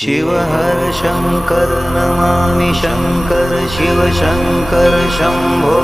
शिव हर शङ्कर नमामि शङ्कर शिव शङ्कर शम्भो।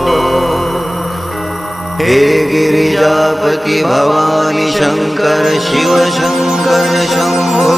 हे गिरिजापति भवानि शङ्कर शिव शङ्कर शम्भो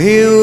भिऊ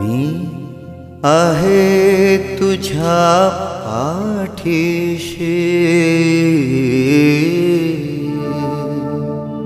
मी आहे तुझ्या पाठीशी.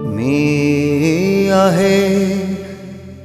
मी आहे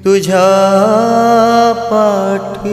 तुझ्या पाठीशी.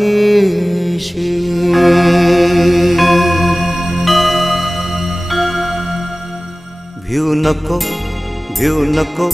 भिऊ नको भिऊ नको.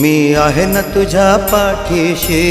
मी आहे ना तुझ्या पाठीशी.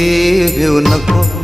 भिऊ नको.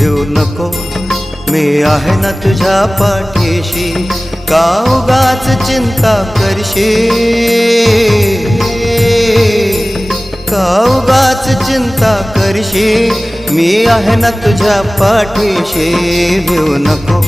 देऊ नको. मी आहे ना तुझ्या पाठीशी. का उगाच चिंता करशी? का उगाच चिंता करशी? मी आहे ना तुझ्या पाठीशी. भिऊ नको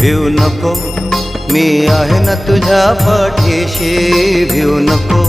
भिऊ नको. मी आहे ना तुझ्या पाठीशी. भिऊ नको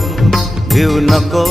भिऊ नको.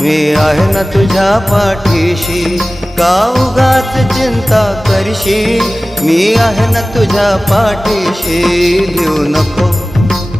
मी आहे ना तुझ्या पाठीशी. का उगाच चिंता करशी? मी आहे ना तुझ्या पाठीशी. भिऊ नको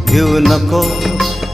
भिऊ नको.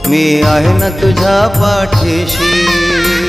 मी आहे ना तुझ्या पाठीशी.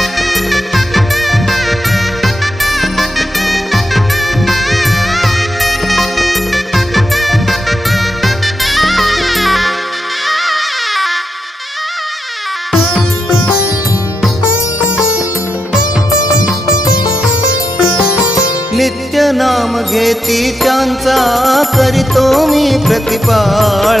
नित्य नाम घेती त्यांचा करीतो मी प्रतिपाळ.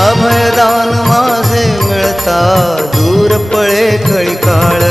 अभयदान माझे मिळता दूर पळे कळिकाळ.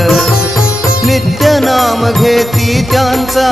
नित्य नाम घेती त्यांचा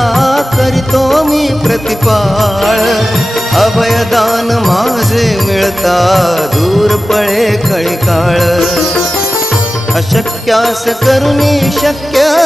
करीतो मी प्रतिपाळ. अभयदान माझे मिळता दूर पळे कळिकाळ. अशक्यास करुणी शक्य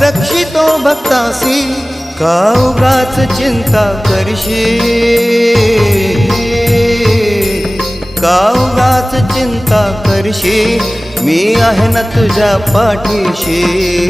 रक्षितो भक्तासी. का उगाच चिंता करशी? का उगाच चिंता करशी? मी आहे ना तुझ्या पाठीशी.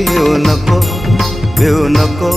भिऊ नको भिऊ नको.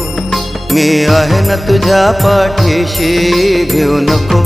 मी आहे ना तुझ्या पाठीशी. भिऊ नको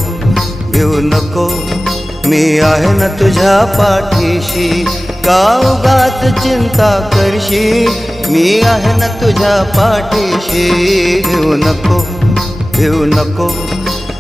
भिऊ नको. मी आहे ना तुझ्या पाठीशी. का उगाच चिंता करशी? मी आहे ना तुझ्या पाठीशी. घेऊ नको घेऊ नको.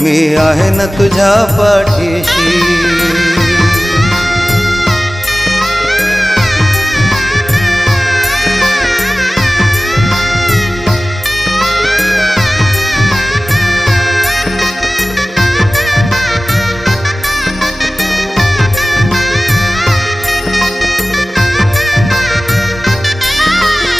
मी आहे ना तुझ्या पाठीशी.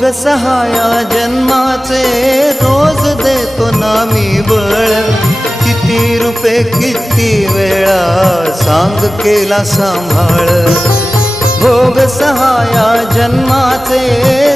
भोग सहाया जन्माचे रोज देतो ना मी बळ. किती रुपये किती वेळा सांग केला सांभाळ. भोग सहाया जन्माचे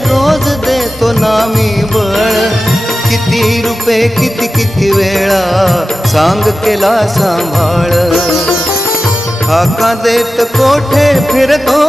रोज देतो ना मी बळ. किती रुपये किती किती वेळा सांग केला सांभाळ. हाका देत कोठे फिरतो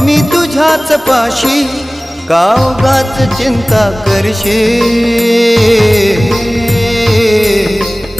मी तुझ्याच पाशी. का उगाच चिंता करशी.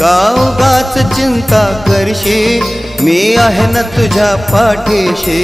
का उगाच चिंता करशी. मी आहे ना तुझ्या पाठीशी.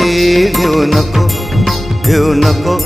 घेऊ नको घेऊ नको.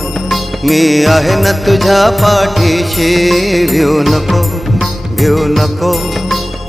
मी आहे ना तुझ्या पाठीशी. घेऊ नको भिव नको.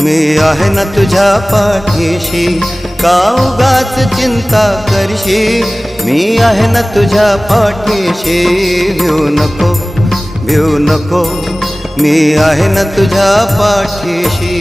मी आहे ना तुझ्या पाठीशी. का उगाच चिंता करशी? मी आहे ना तुझ्या पाठीशी. भिऊ नको भिऊ नको. मी आहे ना तुझ्या पाठीशी.